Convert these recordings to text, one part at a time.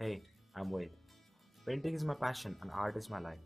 Hey, I'm Ved. Painting is my passion and art is my life.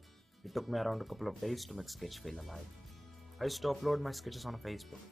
It took me around a couple of days to make Sketch feel alive. I used to upload my sketches on Facebook.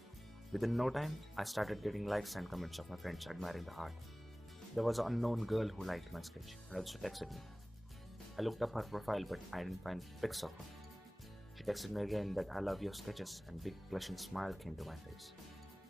Within no time, I started getting likes and comments of my friends admiring the art. There was an unknown girl who liked my sketch and also texted me. I looked up her profile but I didn't find pics of her. She texted me again that I love your sketches and big blushing smile came to my face.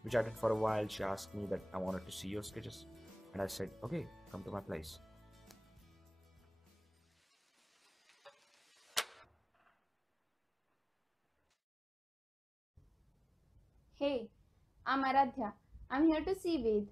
We chatted for a while. She asked me that I wanted to see your sketches and I said, okay, come to my place. Hey, I'm Aradhya. I'm here to see Ved.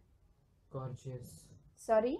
Gorgeous. Sorry?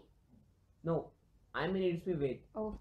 No, I mean it's me Ved. Oh,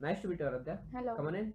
Nice to meet you, Aradhya. hello. Come on in.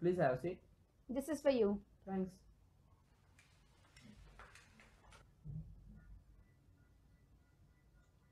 Please have a seat. This is for you. Thanks.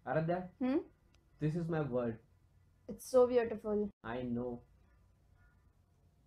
Aradhya, Hmm? this is my world. It's so beautiful. I know.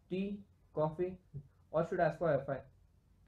Tea, coffee, or should I ask for Wi-Fi?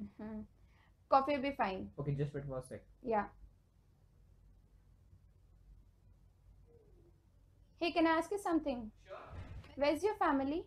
Mhm. Coffee will be fine. Okay, just wait for a sec. Yeah. Hey, can I ask you something? Sure. Where's your family?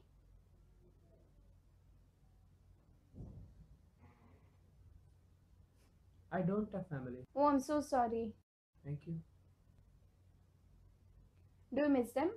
I don't have family. Oh, I'm so sorry. Thank you. Do you miss them?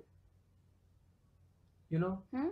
You know, Hmm?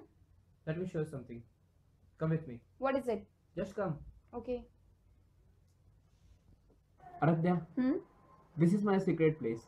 let me show you something. Come with me. What is it? Just come. Okay. Aradhya, Hmm? This is my secret place.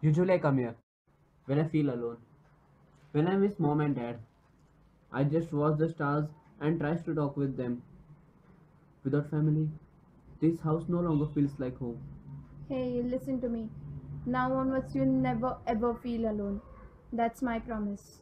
Usually I come here when I feel alone. When I miss mom and dad, I just watch the stars and tries to talk with them. Without family, this house no longer feels like home. Hey, listen to me. Now onwards, you'll never ever feel alone. That's my promise.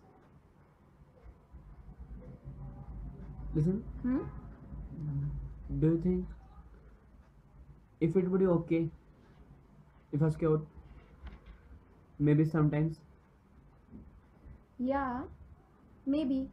Listen, Hmm? do you think if it would be okay if I scout maybe sometimes? Yeah, maybe.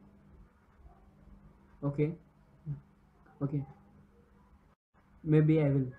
okay. Okay. Maybe I will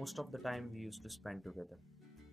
Most of the time we used to spend together.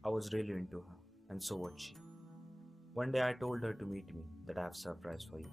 I was really into her, and so was she. One day I told her to meet me, that I have a surprise for you.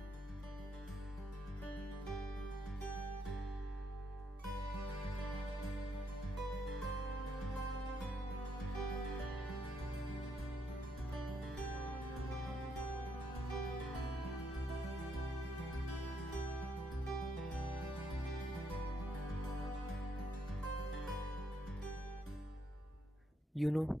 You know,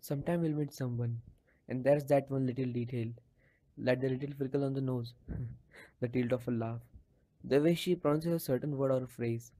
sometime we'll meet someone, and there's that one little detail, like the little freckle on the nose, the tilt of a laugh, the way she pronounces a certain word or a phrase.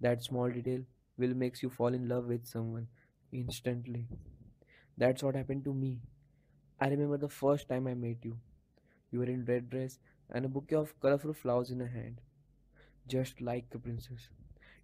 That small detail will makes you fall in love with someone instantly. That's what happened to me. I remember the first time I met you. You were in red dress and a bouquet of colorful flowers in a hand, just like a princess.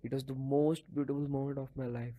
It was the most beautiful moment of my life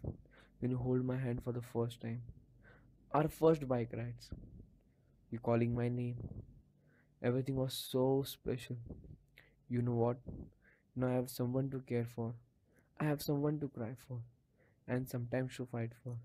when you hold my hand for the first time. Our first bike rides. You calling my name. Everything was so special. You know what? Now I have someone to care for. I have someone to cry for. And sometimes to fight for.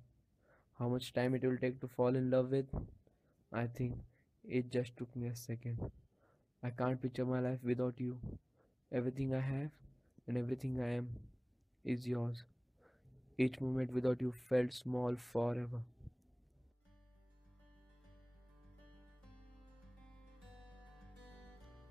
How much time it will take to fall in love with? I think it just took me a second. I can't picture my life without you. Everything I have and everything I am is yours. Each moment without you felt small forever.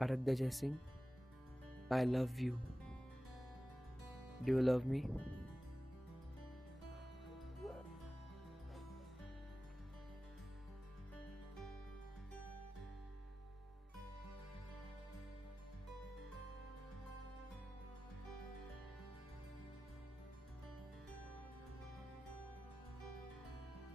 Aradhya Jai Singh, I love you. Do you love me?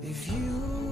If you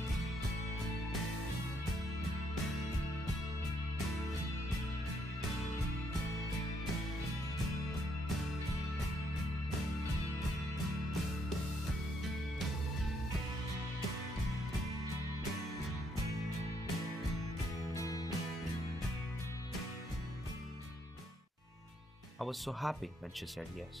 I was so happy when she said yes.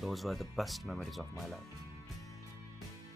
Those were the best memories of my life.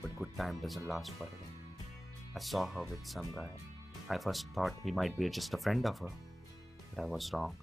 But good time doesn't last forever. I saw her with some guy. I first thought he might be just a friend of her, but I was wrong.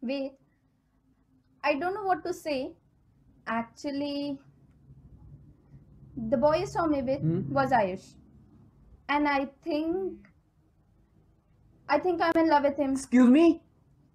Wait. I don't know what to say. Actually, the boy you saw me with Hmm? was Ayush. And I think. I think I'm in love with him. Excuse me?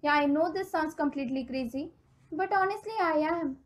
Yeah, I know this sounds completely crazy, but honestly, I am.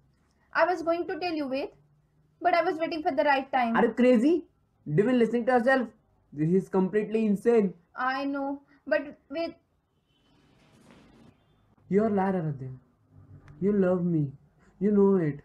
I was going to tell you, wait, but I was waiting for the right time. Are you crazy? Even listening to yourself? This is completely insane. I know, but wait, You're a liar, Aradhya. You love me. You know it.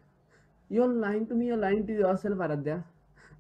You're lying to me, you're lying to yourself, Aradhya.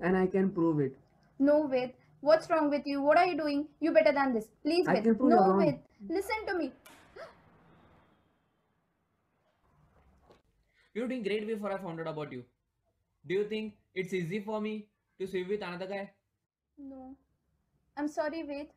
And I can prove it. no, wait. What's wrong with you? What are you doing? You better than this. Please, I wait. can prove No, you're wrong. wait. Listen to me. You're doing great before I found out about you. Do you think it's easy for me to swim with another guy? No. I'm sorry, wait.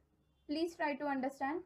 Please try to understand.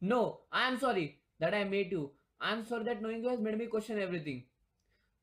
No, I am sorry that I made you. I am sorry that knowing you has made me question everything.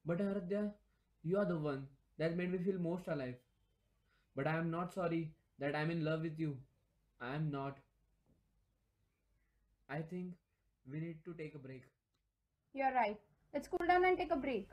But Aradhya, you are the one that made me feel most alive. But I am not sorry that I am in love with you. I am not. I think we need to take a break. You're right. Let's cool down and take a break.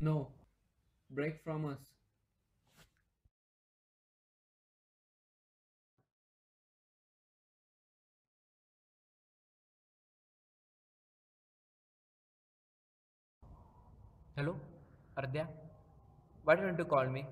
No. Break from us. Hello? Aradhya? Why didn't you call me?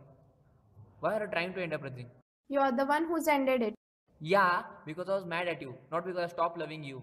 Why are you trying to end everything? You're the one who's ended it. Yeah, because I was mad at you, not because I stopped loving you.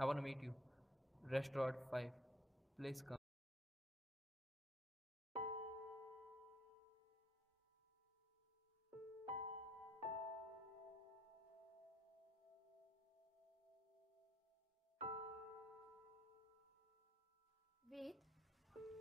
I want to meet you. Restaurant 5. Please come.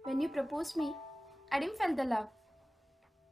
When you proposed me, I didn't feel the love.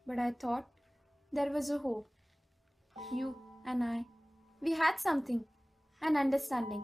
But I thought there was a hope. You and I, we had something, an understanding.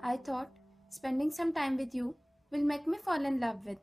I thought spending some time with you will make me fall in love with.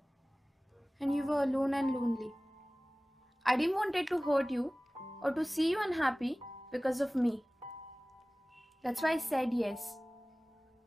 And you were alone and lonely. I didn't want it to hurt you or to see you unhappy because of me. That's why I said yes.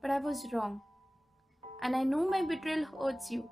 But I was wrong and I know my betrayal hurts you.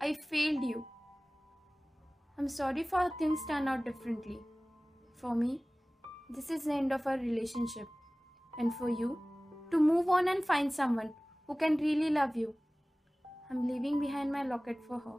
I failed you. I'm sorry for things turn out differently. For me, this is the end of our relationship. And for you, to move on and find someone who can really love you. I'm leaving behind my locket for her.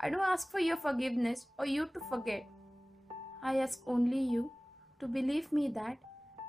I don't ask for your forgiveness or you to forget. I ask only you to believe me that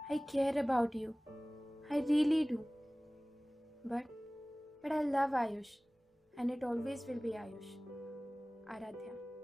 I care about you. I really do. But but I love Ayush, and it always will be Ayush. Aradhya.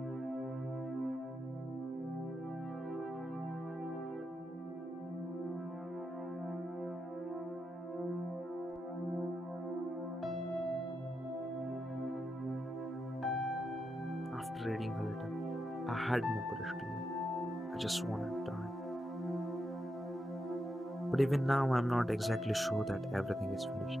But even now, I'm not exactly sure that everything is finished.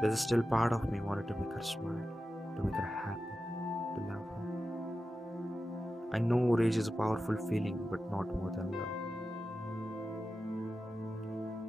There's still part of me wanted to make her smile, to make her happy, to love her. I know rage is a powerful feeling, but not more than love.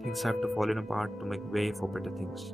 Things have to fall in apart to make way for better things.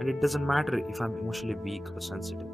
And it doesn't matter if I'm emotionally weak or sensitive.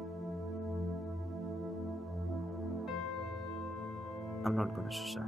I'm not gonna suicide.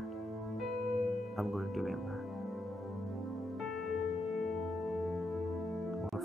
I'm going to be a I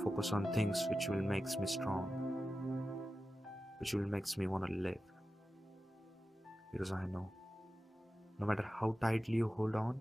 focus on things which will makes me strong, which will makes me want to live. Because I know, no matter how tightly you hold on,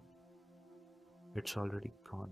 it's already gone.